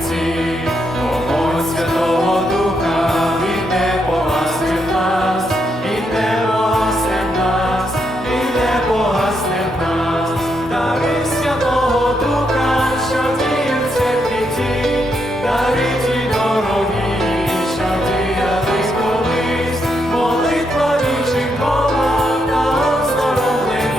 mighty.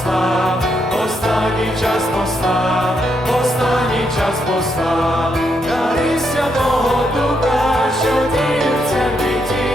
Постав, останній час постав, останній час постав, дари Святого Духа, що діє в церкві ті,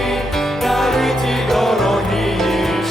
дорогі,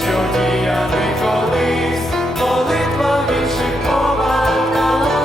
що діяли колись, молитва вічних поваг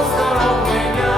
оздоровлення,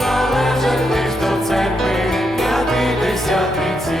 належать лиш до церкви п'ятидесятниці.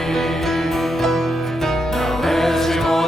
Належимо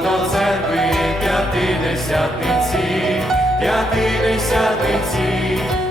до церкви